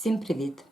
Всім привіт!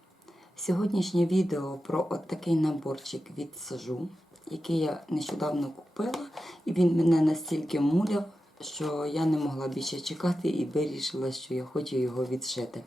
Сьогоднішнє відео про от такий наборчик від сажу, який я нещодавно купила, і він мене настільки муляв, що я не могла більше чекати і вирішила, що я хочу його відшити.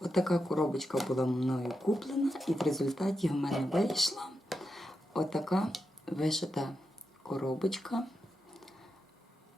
От коробочка була мною куплена, і в результаті в мене вийшла отака вишита коробочка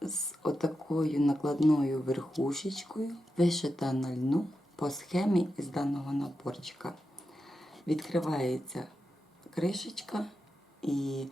з отакою накладною верхушечкою, вишита на льну по схемі із даного наборчика. Відкривається кришечка і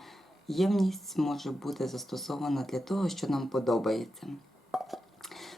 ємність може бути застосована для того, що нам подобається.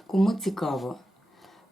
Кому цікаво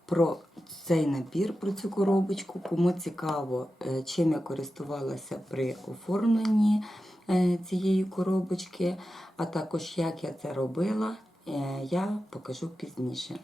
про цей набір, про цю коробочку, кому цікаво, е, чим я користувалася при оформленні е, цієї коробочки, а також як я це робила, е, я покажу пізніше.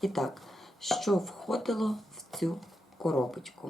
І так, що входило в цю коробочку?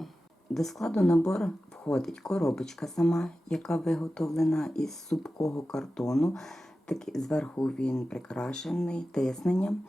До складу набору входить коробочка сама, яка виготовлена із супкого картону. Такий, зверху він прикрашений тисненням.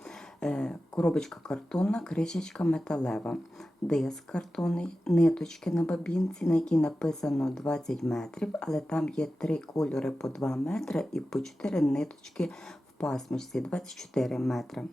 Е, Коробочка картонна, кришечка металева, диск картонний, ниточки на бабінці, на якій написано 20 метрів, але там є три кольори по 2 метри і по 4 ниточки в пасмочці 24 метри.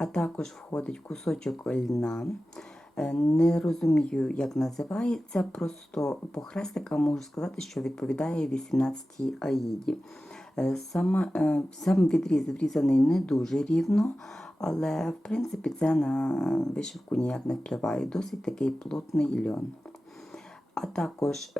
А також входить кусочок льна. Е, Не розумію, як називається, просто по хрестикам можу сказати, що відповідає 18-й аїді. Е, Сама, е, сам відріз врізаний не дуже рівно, але в принципі це на вишивку ніяк не впливає. Досить такий плотний льон. А також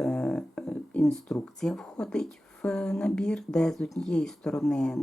інструкція входить в набір, де з однієї сторони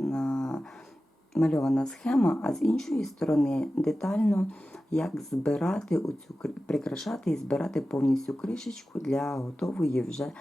намальована схема, а з іншої сторони детально, як збирати оцю прикрашати і збирати повністю кришечку для готової вже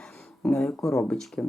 е, коробочки.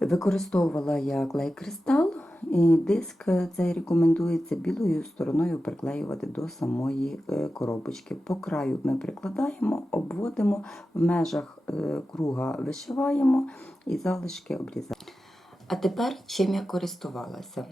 Використовувала я клей кристал, і диск цей рекомендується білою стороною приклеювати до самої е, коробочки. По краю ми прикладаємо, обводимо, в межах е, круга вишиваємо і залишки обрізаємо. А тепер чим я користувалася?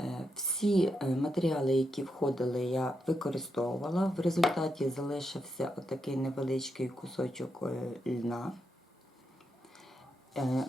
Е, Всі е, матеріали, які входили, я використовувала. В результаті залишився отакий невеличкий кусочок е, льна.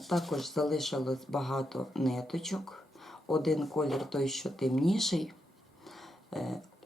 Також залишилось багато ниточок. Один колір той, що темніший.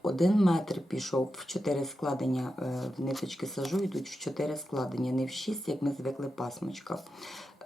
Один метр пішов в 4 складення е, в ниточки сажу, йдуть в 4 складення, не в 6, як ми звикли пасмочка.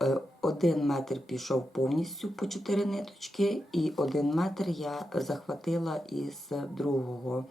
Е, Один метр пішов повністю по 4 ниточки, і один метр я захватила із другого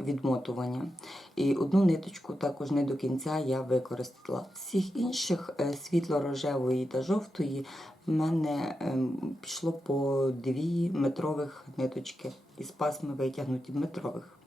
відмотування. І одну ниточку також не до кінця я використала. Всіх інших е, світло-рожевої та жовтої в мене ем, пішло по дві метрових ниточки із пасми витягнуті метрових.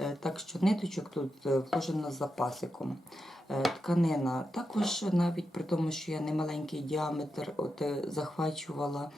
Е, Так що ниточок тут е, вложено з запасиком. Е, Тканина також, навіть при тому, що я не маленький діаметр от, захвачувала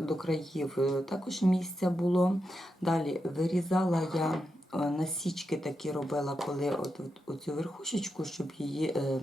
до країв, е, також місця було. Далі вирізала я е, насічки такі робила, коли от, оцю верхушечку, щоб її е,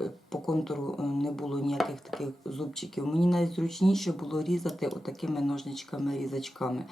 е, по контуру е, не було ніяких таких зубчиків. Мені найзручніше було різати отакими ножничками-різачками.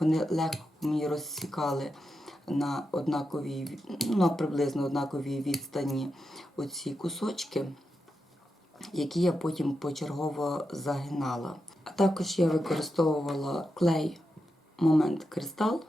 Вони легко мені розсікали на однаковій, ну, приблизно однаковій відстані оці кусочки, які я потім почергово загинала. А також я використовувала клей момент кристал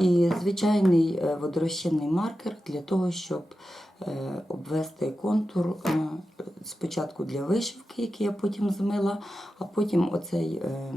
і звичайний е, водорозчинний маркер для того, щоб е, обвести контур е, спочатку для вишивки, який я потім змила, а потім оцей е,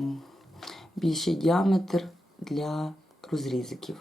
більший діаметр для розрізиків.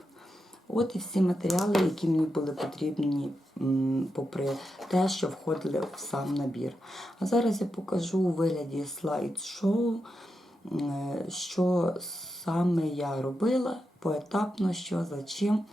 От і всі матеріали, які мені були потрібні, попри те, що входили в сам набір. А зараз я покажу у вигляді слайд-шоу, е, що саме я робила поетапно, що за чим.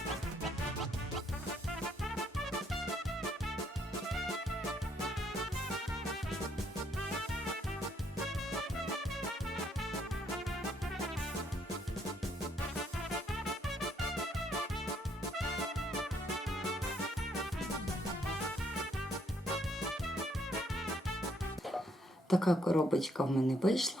Така коробочка в мене вийшла.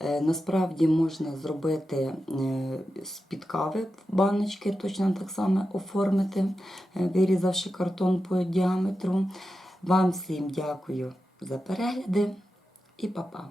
Е, Насправді можна зробити е, з-під кави баночки, точно так само оформити, е, вирізавши картон по діаметру. Вам всім дякую за перегляди і па-па!